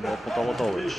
På Talatovic.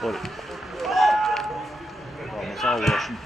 for... Da med seg Halvorsen.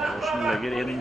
Halvorsen legger inn.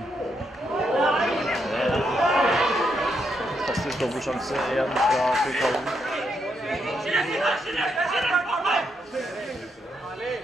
Fantastisk dobbeltsjanse igjen fra Kvikkhallen.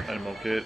Hermåker.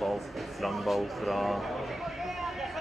Ball, lang ball fra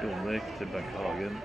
Jonvik til Benke Hagen.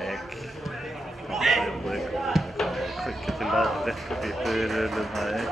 Ek. Klikke til der. Rett på piper Lundheier.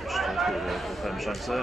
Første store på fem sjanser.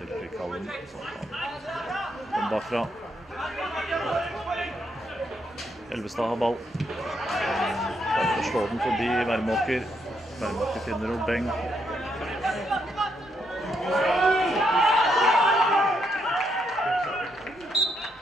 Til Kvikkhallen. Kom bakfra. Elvestad har ball. Klarer å slå den forbi Værmåker. Værmåker finner Obeng.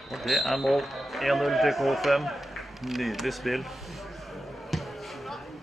Og det er mål. 1-0 til K5. Nydelig spill.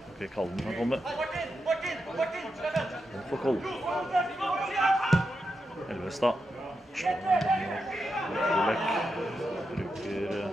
Ok, Kallen kan komme. Den for Koll. Elvestad. Olek bruker eh,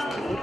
stor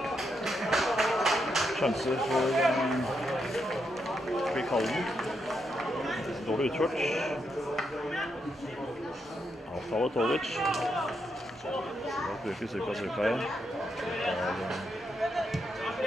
sjanse for um, Kvikkhallen. Dårlig utført. Avtale Tovic. Da bruker Suka Suka igjen.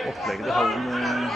Opplegget til Halden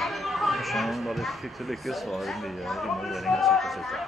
da de fikk til lykkes, var mye involvering av Suka Suka.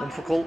Men for Koll.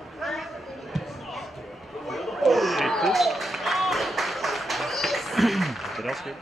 Bra skudd.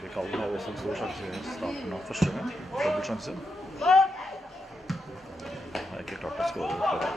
Kvikkhallen har også en stor sjanse i starten av første gang. Dobbeltsjanse. Har ikke klart å skåre for det.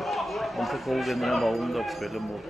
Onfor Koll vinner en ballen oppspillet mot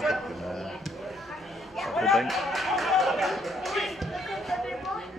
klokkene på benk.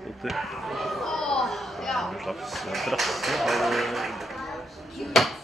Otter. En slags brasse har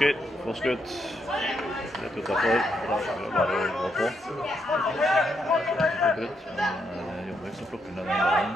Måker får skutt rett utafor. Da skal det bare gå på. Brutt, det er Jonvik som plukker ned den ballen.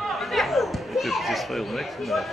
Litt upresist fra Jonvik, som gjør at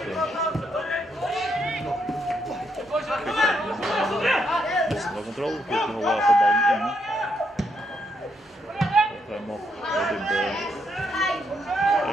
nesten har kontroll. Gutten holder iallfall ballen inne. Frem opp og dybde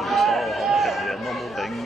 Elvestad, og han heller gjennom og Beng.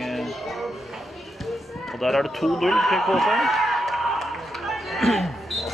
Og der er det 2-0 til K5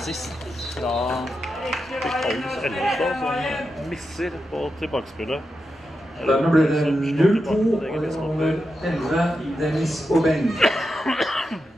assist fra Kvikkhallens Ellestad, som misser på tilbakespillet. Dermed ble det 0-2 og nummer 11, Dennis Obeng.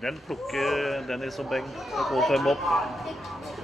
Den plukker Dennis og Beng fra K5 opp.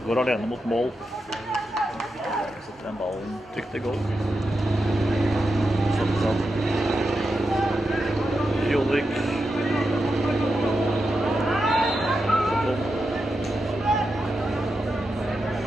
Går alene mot mål. Setter den ballen trygt i goal. Sånn sånn. Jolvik.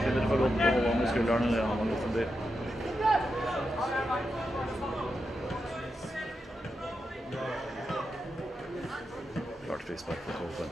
Finner for godt å holde han var gått forbi. Klart frispark for K5.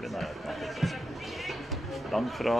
Blir nære. Langt fra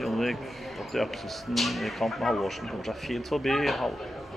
Jonvik opp til Akselsen i kamp med Halvorsen. Kommer seg fint forbi.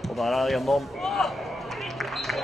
Og der er gjennom.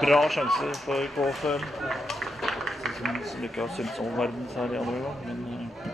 Bra sjanse for K5. Som, ikke har syntes om verdens her i andre gang, men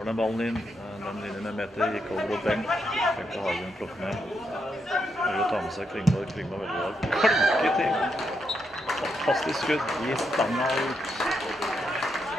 Slår den ballen inn. Eh, Den linjen en meter gikk over og Beng. Fikk Hagen plukke med. Velger å ta med seg Klingborg. Klingborg velger å klinke til. Fantastisk skudd i stanga ut.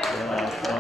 Det er fra.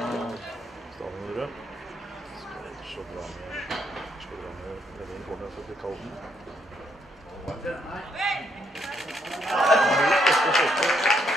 Skal slå bra med Skal dra med redningen corner for Kalden.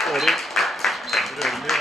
Skårer. Rørmyr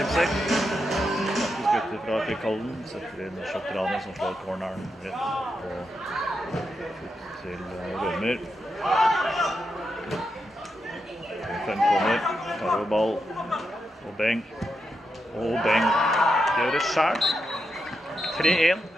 Simsek. Skutter fra Kvikkhallen. Setter inn Shotrani som slår corneren rett på til Rømer. K5 kommer. Tar over ball. Og Beng. Og Beng gjør det sjæl. 3-1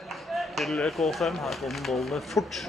til K5. Her kommer ballene fort.